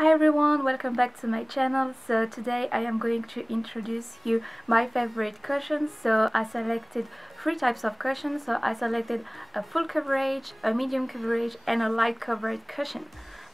Hi everyone, welcome back to my channel. So today I am going to introduce you my favorite cushions. So I selected three types of cushions. So I selected a full coverage, a medium coverage and a light coverage cushion.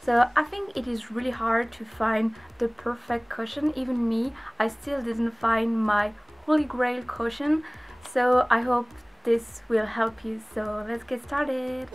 So I think it is really hard to find the perfect cushion. Even me, I still didn't find my holy grail cushion. So I hope this will help you. So let's get started.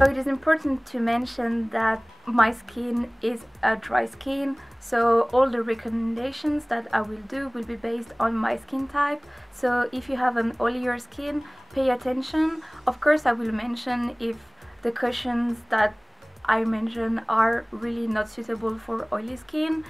So it is important to mention that my skin is a dry skin so all the recommendations that I will do will be based on my skin type. So if you have an oilier skin pay attention. Of course I will mention if the cushions that I mention are really not suitable for oily skin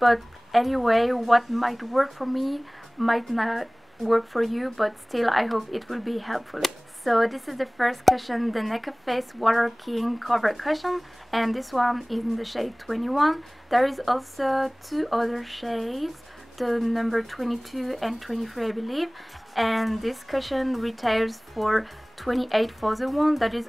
but anyway what might work for me might not work for you but still I hope it will be helpful so this is the first cushion, the Face Waterking cover cushion and this one is in the shade 21. There is also two other shades, the number 22 and 23 I believe and this cushion retails for 28 for the one that is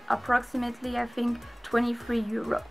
approximately I think 23 euro.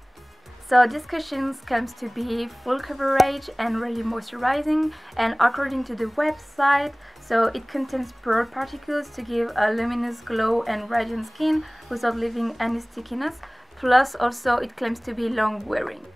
So this cushion comes to be full coverage and really moisturizing and according to the website so it contains pearl particles to give a luminous glow and radiant skin without leaving any stickiness plus also it claims to be long wearing.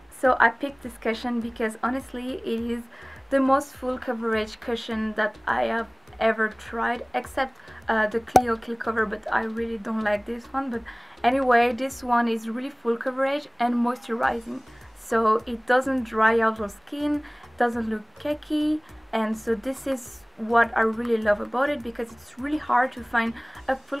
So I picked this cushion because honestly it is the most full coverage cushion that I have ever tried except uh, the Clio Kill cover but I really don't like this one. But anyway this one is really full coverage and moisturizing. So it doesn't dry out your skin doesn't look cakey and so this is what I really love about it because it's really hard to find a full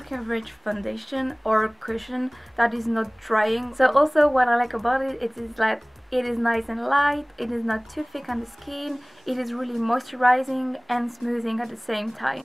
coverage foundation or cushion that is not drying. So also what I like about it, it is like it is nice and light, it is not too thick on the skin, it is really moisturizing and smoothing at the same time.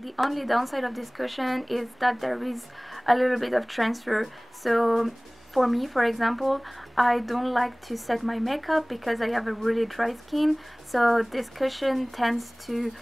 The only downside of this cushion is that there is a little bit of transfer. So for me, for example, I don't like to set my makeup because I have a really dry skin. So this cushion tends to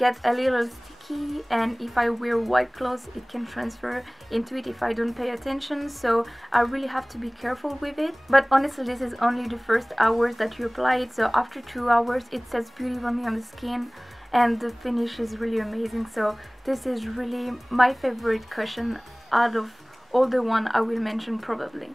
get a little sticky and if I wear white clothes it can transfer into it if I don't pay attention. So I really have to be careful with it. But honestly this is only the first hours that you apply it. So after two hours it says beautifully on the skin and the finish is really amazing. So this is really my favorite cushion out of all the one I will mention probably.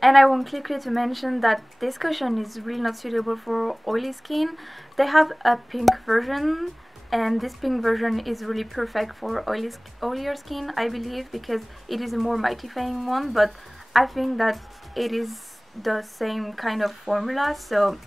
And I want quickly to mention that this cushion is really not suitable for oily skin. They have a pink version and this pink version is really perfect for oily, oilier skin I believe because it is a more mattifying one but I think that it is the same kind of formula so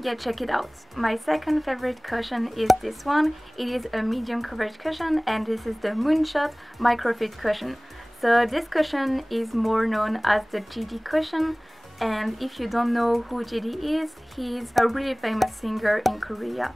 yeah check it out. My second favorite cushion is this one. It is a medium coverage cushion and this is the moonshot microfit cushion. So this cushion is more known as the GD cushion and if you don't know who GD is he's a really famous singer in Korea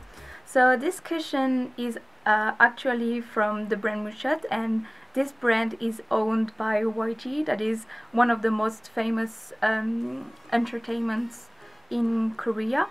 so this cushion is uh, actually from the brand Moonshot and this brand is owned by YG that is one of the most famous um, entertainments in Korea.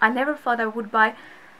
I never thought I would buy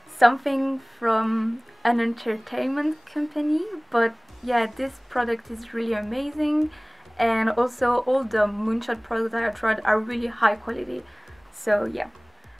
something from an entertainment company but yeah this product is really amazing. And also all the Moonshot products I tried are really high quality. So yeah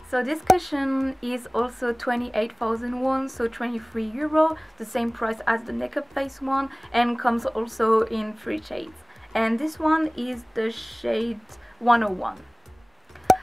so this cushion is also 28,000 won, so 23 euro, the same price as the Nakeup Face one, and comes also in three shades. And this one is the shade 101.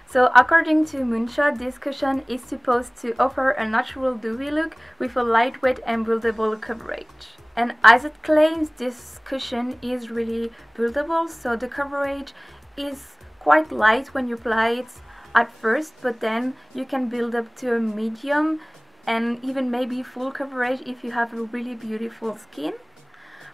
So according to Moonshot, this cushion is supposed to offer a natural dewy look with a lightweight and buildable coverage. And as it claims, this cushion is really buildable, so the coverage is quite light when you apply it at first but then you can build up to a medium and even maybe full coverage if you have a really beautiful skin.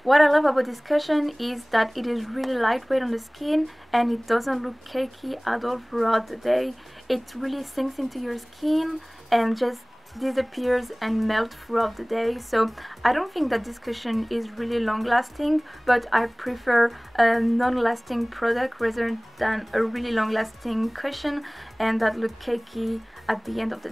What I love about this cushion is that it is really lightweight on the skin and it doesn't look cakey at all throughout the day. It really sinks into your skin and just disappears and melt throughout the day so I don't think that this cushion is really long lasting but I prefer a non-lasting product rather than a really long lasting cushion and that look cakey at the end of the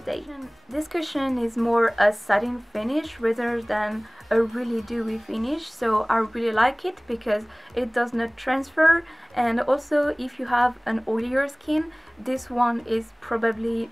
day. This cushion is more a satin finish rather than a really dewy finish so I really like it because it does not transfer and also if you have an oilier skin this one is probably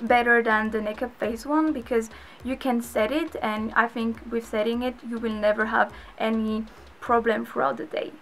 better than the Nakeup Face one because you can set it and I think with setting it you will never have any problem throughout the day.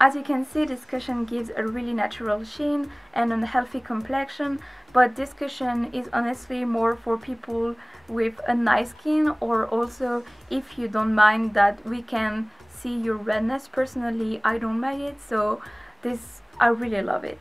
As you can see, this cushion gives a really natural sheen and a healthy complexion, but this cushion is honestly more for people with a nice skin or also if you don't mind that we can see your redness. Personally, I don't mind it, so this, I really love it.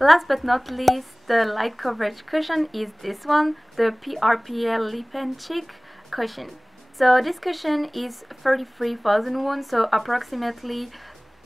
Last but not least, the light coverage cushion is this one, the PRPL Lip and Cheek cushion. So this cushion is 33,000 won, so approximately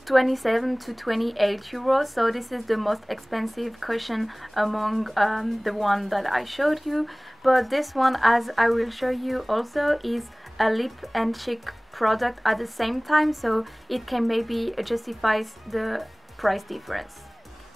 27 to 28 euros. So this is the most expensive cushion among um, the one that I showed you. But this one as I will show you also is a lip and cheek product at the same time. So it can maybe justify the price difference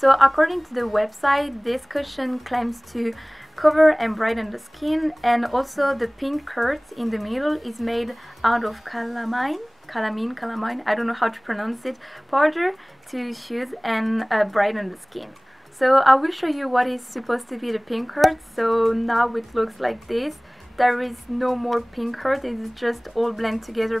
so according to the website this cushion claims to cover and brighten the skin and also the pink curd in the middle is made out of calamine calamine, calamine, I don't know how to pronounce it, powder to choose and uh, brighten the skin. So I will show you what is supposed to be the pink curd. So now it looks like this. There is no more pink curd, it is just all blend together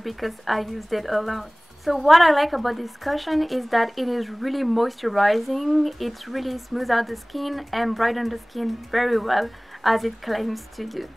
because I used it alone. So what I like about this cushion is that it is really moisturizing, it really smooths out the skin and brightens the skin very well as it claims to do.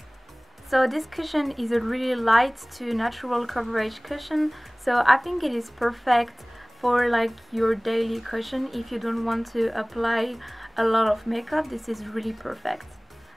So this cushion is a really light to natural coverage cushion so I think it is perfect for like your daily cushion if you don't want to apply a lot of makeup this is really perfect.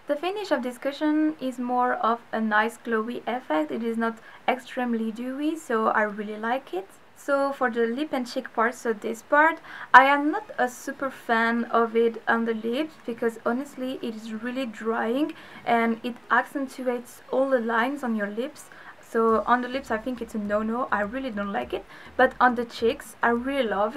The finish of this cushion is more of a nice glowy effect, it is not extremely dewy so I really like it. So for the lip and cheek part, so this part, I am not a super fan of it on the lips because honestly it is really drying and it accentuates all the lines on your lips. So on the lips I think it's a no-no, I really don't like it. But on the cheeks I really love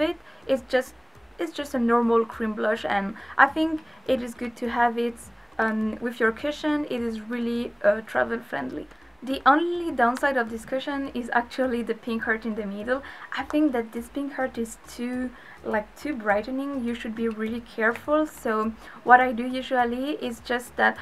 it. It's just it's just a normal cream blush and I think it is good to have it um, with your cushion. It is really uh, travel friendly. The only downside of this cushion is actually the pink heart in the middle. I think that this pink heart is too like too brightening. You should be really careful. So what I do usually is just that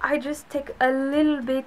I just take a little bit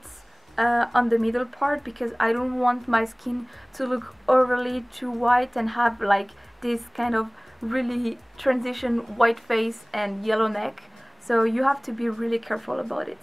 uh, on the middle part because I don't want my skin to look overly too white and have like this kind of really transition white face and yellow neck. So you have to be really careful about it.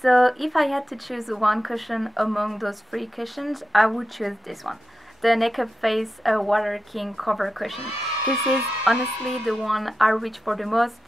So if I had to choose one cushion among those three cushions, I would choose this one. The Nakeup Face uh, Waterking cover cushion. This is honestly the one I reach for the most,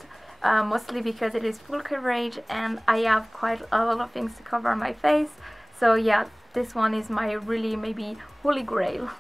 uh, mostly because it is full coverage and I have quite a lot of things to cover my face. So yeah, this one is my really maybe holy grail.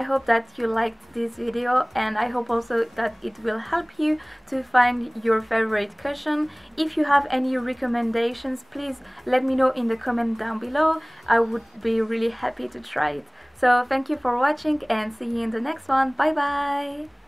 I hope that you liked this video and I hope also that it will help you to find your favorite cushion. If you have any recommendations, please let me know in the comment down below. I would be really happy to try it. So thank you for watching and see you in the next one. Bye bye!